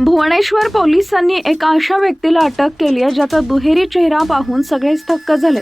भुवनेश्वर पोलिसांनी एका अशा व्यक्तीला अटक केली आहे ज्याचा दुहेरी चेहरा पाहून सगळेच थक्क झाले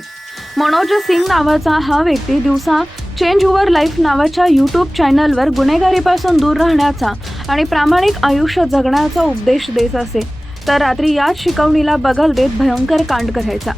मनोज सिंग नावाचा हा व्यक्ती दिवसा चेंज ओव्हर लाईफ नावाच्या यूट्यूब चॅनलवर गुन्हेगारीपासून दूर राहण्याचा आणि प्रामाणिक आयुष्य जगण्याचा उपदेश देत असे. तर रात्री याच शिकवणीला बगल देत भयंकर कांड करायचा.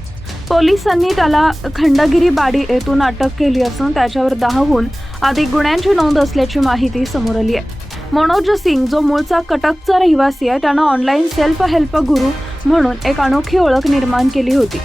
पोलिसांनी त्याला खंडगिरी बाडी येथून अटक केली असून त्याच्यावर दहाहून अधिक गुन्ह्यांची नोंद असल्याची माहिती समोर आली आहे. मनोज सिंग जो मूळचा कटकचा रहिवासी आहे त्यानं ऑनलाईन सेल्फ हेल्प गुरु म्हणून एक अनोखी ओळख निर्माण केली होती.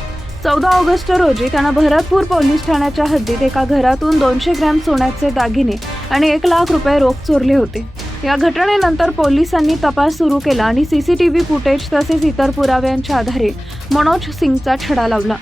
चौदा ऑगस्ट रोजी त्यानं भरतपूर पोलीस ठाण्याच्या हद्दीत एका घरातून दोनशे ग्रॅम सोन्याचे दागिने आणि एक लाख रुपये रोख चोरले होते. या घटनेनंतर पोलिसांनी तपास सुरू केला आणि C C T V footage तसेच इतर पुराव्यांच्या आधारे मनोज सिंगचा छडा लावला.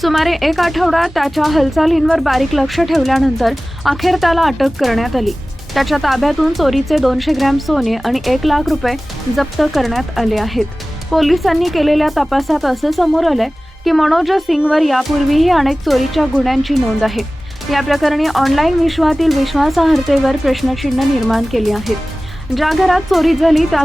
सुमारे एक आठवडा त्याच्या हालचालींवर बारीक लक्ष ठेवल्यानंतर अखेर त्याला अटक करण्यात आली. त्याच्या ताब्यातून चोरीचे दोनशे ग्रॅम सोने आणि एक लाख रुपये जप्त करण्यात आले आहेत. पोलिसांनी केलेल्या तपासात असं समोर आलंय की मनोज सिंगवर यापूर्वीही अनेक चोरीच्या गुन्ह्यांची नोंद आहे. या प्रकरणी ऑनलाईन विश्वातील विश्वासार्हतेवर प्रश्नचिन्ह निर्माण केली आहेत. ज्या घरात चोरी झाली त्या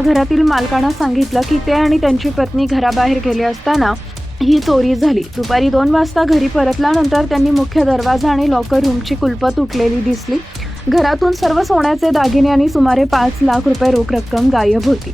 घरातील मालकानं सांगितलं की ते आणि त्यांची पत्नी घराबाहेर गेले असताना ही चोरी झाली. दुपारी दोन वाजता घरी परतल्यानंतर त्यांनी मुख्य दरवाजा आणि लॉकर रूमची कुलपं तुटलेली दिसली. घरातून सर्व सोन्याचे दागिने आणि सुमारे पाच लाख रुपये रोख रक्कम गायब होती.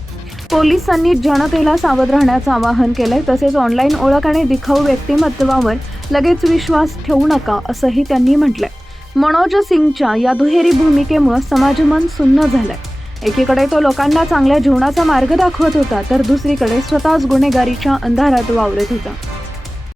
पोलिसांनी जनतेला सावध राहण्याचं आवाहन केलंय तसेच ऑनलाईन ओळख आणि दिखाऊ व्यक्तिमत्वावर लगेच विश्वास ठेवू नका असंही त्यांनी म्हटलंय. मनोज सिंगच्या या दुहेरी भूमिकेमुळे समाजमन सुन्न झालंय. एकीकडे तो लोकांना चांगल्या जीवनाचा मार्ग दाखवत होता तर दुसरीकडे स्वतःच गुन्हेगारीच्या अंधारात वावरत होता.